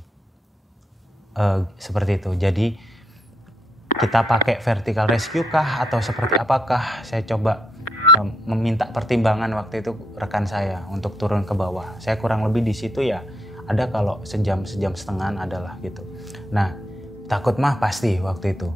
uh, seperti itu. Jadi kita pakai vertical rescue kah atau seperti apakah? Saya coba um, meminta pertimbangan waktu itu rekan saya untuk turun ke bawah. Saya kurang lebih di situ ya ada kalau sejam sejam setengah adalah gitu. Nah takut mah pasti waktu itu.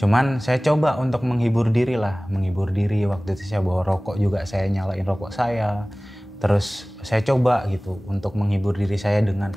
Cuman saya coba untuk menghibur diri lah, menghibur diri. Waktu itu saya bawa rokok juga saya nyalain rokok saya. Terus saya coba gitu untuk menghibur diri saya dengan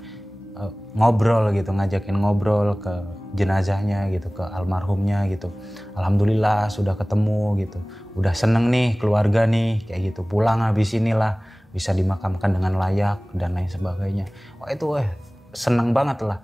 uh, ngobrol gitu ngajakin ngobrol ke jenazahnya gitu ke almarhumnya gitu. Alhamdulillah sudah ketemu gitu. Udah seneng nih keluarga nih kayak gitu. Pulang habis inilah bisa dimakamkan dengan layak dan lain sebagainya. Wah itu eh seneng banget lah.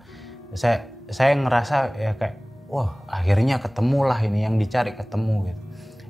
Saya saya ngerasa ya kayak wah akhirnya ketemulah ini yang dicari ketemu gitu.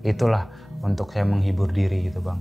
Itulah untuk saya menghibur diri gitu bang.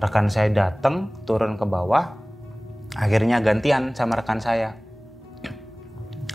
Rekan saya datang turun ke bawah akhirnya gantian sama rekan saya.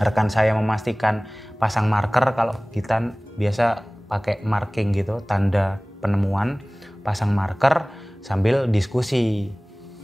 Rekan saya memastikan pasang marker kalau kita biasa pakai marking gitu tanda penemuan pasang marker sambil diskusi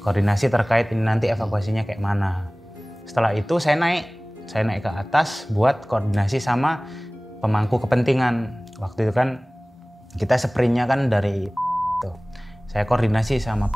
koordinasi terkait ini nanti evakuasinya kayak mana. Setelah itu saya naik saya naik ke atas buat koordinasi sama pemangku kepentingan. Waktu itu kan kita sprintnya kan dari tuh. Saya koordinasi sama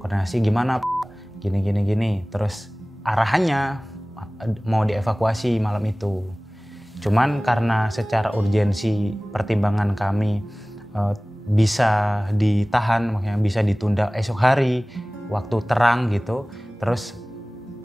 koordinasi gimana gini gini gini. Terus arahannya mau dievakuasi malam itu. Cuman karena secara urgensi pertimbangan kami e, bisa ditahan makanya bisa ditunda esok hari waktu terang gitu. Terus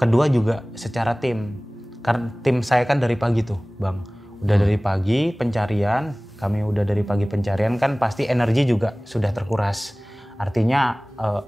kedua juga secara tim karena tim saya kan dari pagi tuh bang udah hmm. dari pagi pencarian kami udah dari pagi pencarian kan pasti energi juga sudah terkuras. Artinya uh,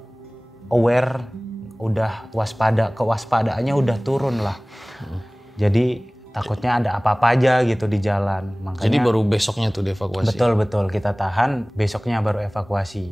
aware udah waspada kewaspadaannya udah turun lah. Hmm. Jadi takutnya ada apa-apa aja gitu di jalan. Makanya, Jadi baru besoknya tuh dievakuasi. Betul betul kita tahan besoknya baru evakuasi.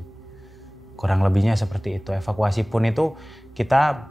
Kurang lebihnya seperti itu. Evakuasi pun itu kita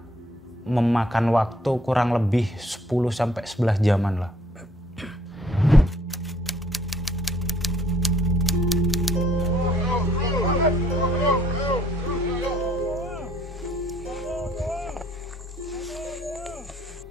memakan waktu kurang lebih 10 sampai 11 jaman lah.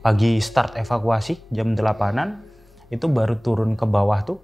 pagi start evakuasi jam 8-an itu baru turun ke bawah tuh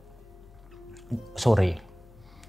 sore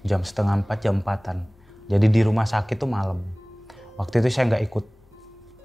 jam setengah empat jam empatan. Jadi di rumah sakit tuh malam. Waktu itu saya nggak ikut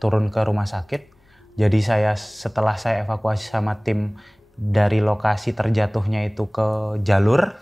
turun ke rumah sakit jadi saya setelah saya evakuasi sama tim dari lokasi terjatuhnya itu ke jalur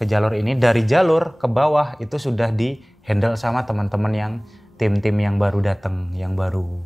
ke jalur ini dari jalur ke bawah itu sudah di handle sama teman-teman yang tim-tim yang baru datang yang baru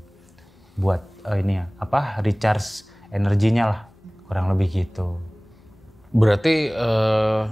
buat uh, ini ya apa recharge energinya lah kurang lebih gitu. Berarti uh,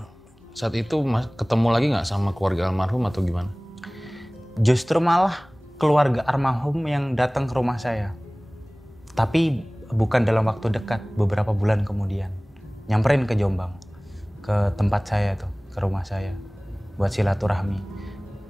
saat itu mas, ketemu lagi nggak sama keluarga almarhum atau gimana? Justru malah keluarga almarhum yang datang ke rumah saya. Tapi bukan dalam waktu dekat, beberapa bulan kemudian. Nyamperin ke Jombang, ke tempat saya tuh, ke rumah saya, buat silaturahmi.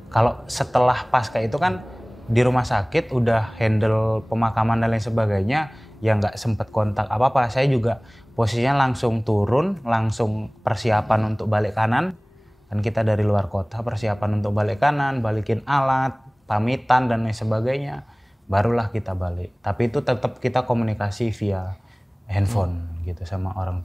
Kalau setelah pasca itu kan di rumah sakit udah handle pemakaman dan lain sebagainya ya nggak sempet kontak apa apa saya juga posisinya langsung turun langsung persiapan untuk balik kanan dan kita dari luar kota persiapan untuk balik kanan balikin alat pamitan dan lain sebagainya barulah kita balik. Tapi itu tetap kita komunikasi via handphone hmm. gitu sama orang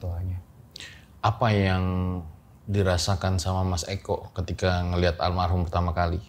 tuanya. Apa yang dirasakan sama Mas Eko ketika ngelihat almarhum pertama kali?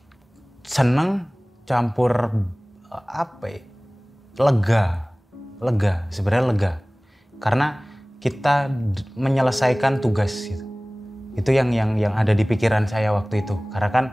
Seneng campur eh, apa ya? lega lega sebenarnya lega. Karena kita menyelesaikan tugas gitu. Itu yang yang yang ada di pikiran saya waktu itu. Karena kan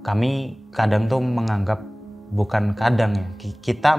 kami kadang tuh menganggap bukan kadang ya kita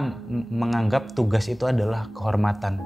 menganggap tugas itu adalah kehormatan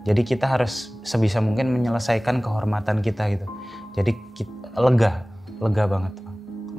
Jadi kita harus sebisa mungkin menyelesaikan kehormatan kita gitu. Jadi kita, lega, lega banget. Bang.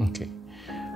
Oke.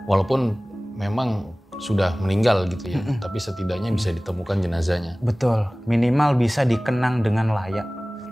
Walaupun memang sudah meninggal gitu ya, tapi setidaknya bisa ditemukan jenazahnya. Betul, minimal bisa dikenang dengan layak.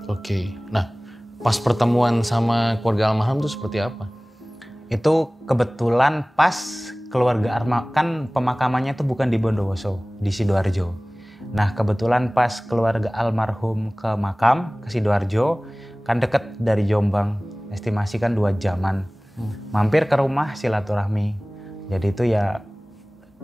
Oke. Nah, pas pertemuan sama keluarga almarhum itu seperti apa? Itu kebetulan pas keluarga Arma kan pemakamannya itu bukan di Bondowoso, di Sidoarjo. Nah, kebetulan pas keluarga almarhum ke makam ke Sidoarjo, kan deket dari Jombang, estimasi kan dua jaman. Mampir ke rumah silaturahmi. Jadi itu ya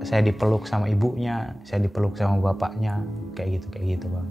saya dipeluk sama ibunya, saya dipeluk sama bapaknya, kayak gitu kayak gitu bang.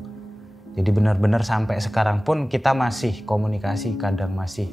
Jadi benar-benar sampai sekarang pun kita masih komunikasi, kadang masih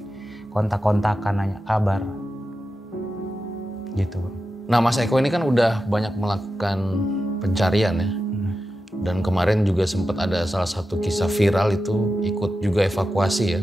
kontak-kontakan nanya kabar, gitu. Nah, Mas Eko ini kan udah banyak melakukan pencarian ya. Dan kemarin juga sempat ada salah satu kisah viral itu ikut juga evakuasi ya.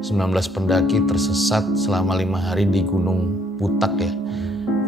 19 pendaki tersesat selama lima hari di Gunung Putak ya.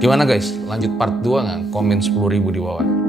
Gimana guys? Lanjut part 2 nggak? Komen 10.000 di bawah.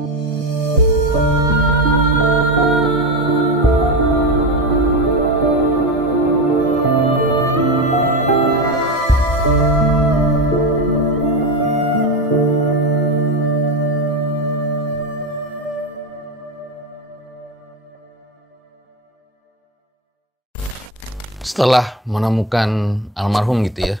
Setelah menemukan almarhum gitu ya,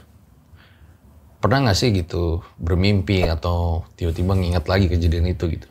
pernah nggak sih gitu bermimpi atau tiba-tiba nginget lagi kejadian itu gitu?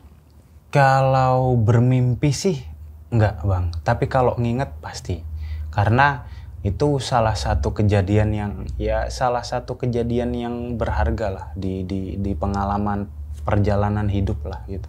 Kalau bermimpi sih enggak bang, tapi kalau nginget pasti. Karena itu salah satu kejadian yang ya salah satu kejadian yang berharga lah di di di pengalaman perjalanan hidup lah gitu.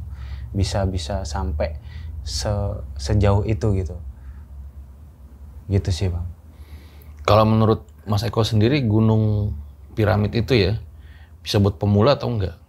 Bisa bisa sampai se, sejauh itu gitu. Gitu sih bang. Kalau menurut Mas Eko sendiri gunung piramid itu ya bisa buat pemula atau enggak?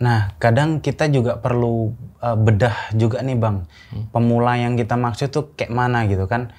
Nah, kadang kita juga perlu uh, bedah juga nih, Bang. Pemula yang kita maksud tuh kayak mana gitu kan.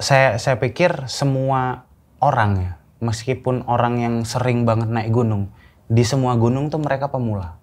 Saya saya pikir semua orang ya, meskipun orang yang sering banget naik gunung, di semua gunung tuh mereka pemula.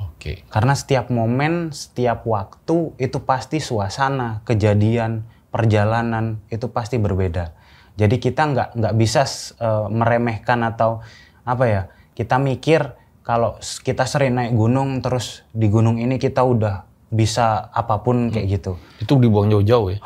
Oke. Karena setiap momen, setiap waktu itu pasti suasana, kejadian, perjalanan itu pasti berbeda. Jadi kita nggak nggak bisa uh, meremehkan atau apa ya? Kita mikir kalau kita sering naik gunung terus di gunung ini kita udah bisa apa pun kayak gitu. Itu dibuang jauh-jauh ya?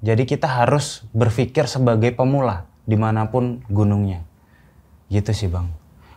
Jadi kita harus berpikir sebagai pemula di mana pun gunungnya. Gitu sih bang.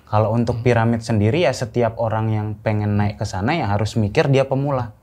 Kalau untuk piramid sendiri ya setiap orang yang pengen naik ke sana ya harus mikir dia pemula.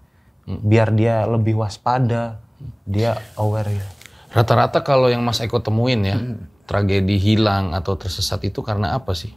Biar dia lebih waspada, dia aware ya. Rata-rata kalau yang Mas Eko temuin ya, tragedi hilang atau tersesat itu karena apa sih?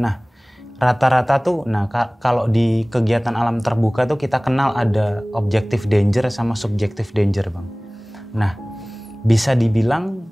Nah, rata-rata tuh, nah ka- kalau di kegiatan alam terbuka tuh kita kenal ada objective danger sama subjective danger, bang. Nah, bisa dibilang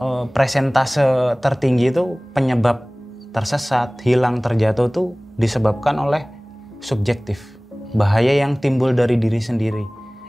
eh, presentase tertinggi itu penyebab tersesat, hilang, terjatuh tuh disebabkan oleh subjektif. Bahaya yang timbul dari diri sendiri,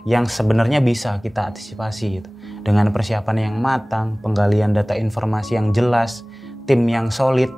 yang sebenarnya bisa kita antisipasi gitu. Dengan persiapan yang matang, penggalian data informasi yang jelas, tim yang solid,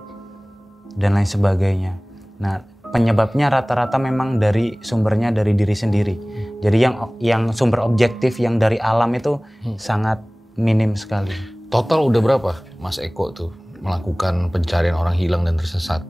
dan lain sebagainya. Nah, penyebabnya rata-rata memang dari sumbernya dari diri sendiri. Jadi yang yang sumber objektif yang dari alam itu sangat minim sekali. Total udah berapa Mas Eko tuh melakukan pencarian orang hilang dan tersesat?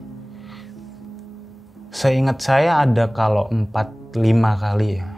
Seingat saya ada kalau 4 5 kali ya.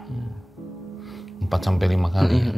4 sampai 5 kali ya.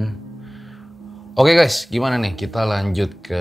Oke guys, gimana nih? Kita lanjut ke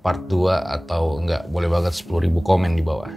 part 2 atau enggak boleh banget 10.000 komen di bawah.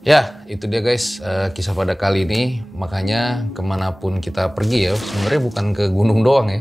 Ya, itu dia guys eh, kisah pada kali ini. Makanya ke mana pun kita pergi ya, sebenarnya bukan ke gunung doang ya.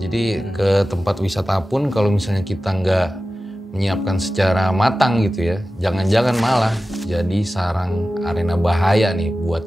Jadi ke tempat wisata pun kalau misalnya kita nggak menyiapkan secara matang gitu ya, jangan-jangan malah jadi sarang arena bahaya nih buat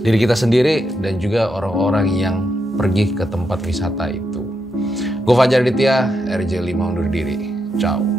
diri kita sendiri dan juga orang-orang yang pergi ke tempat wisata itu. Gue Fajar Ditya, RJ5 undur diri. Ciao.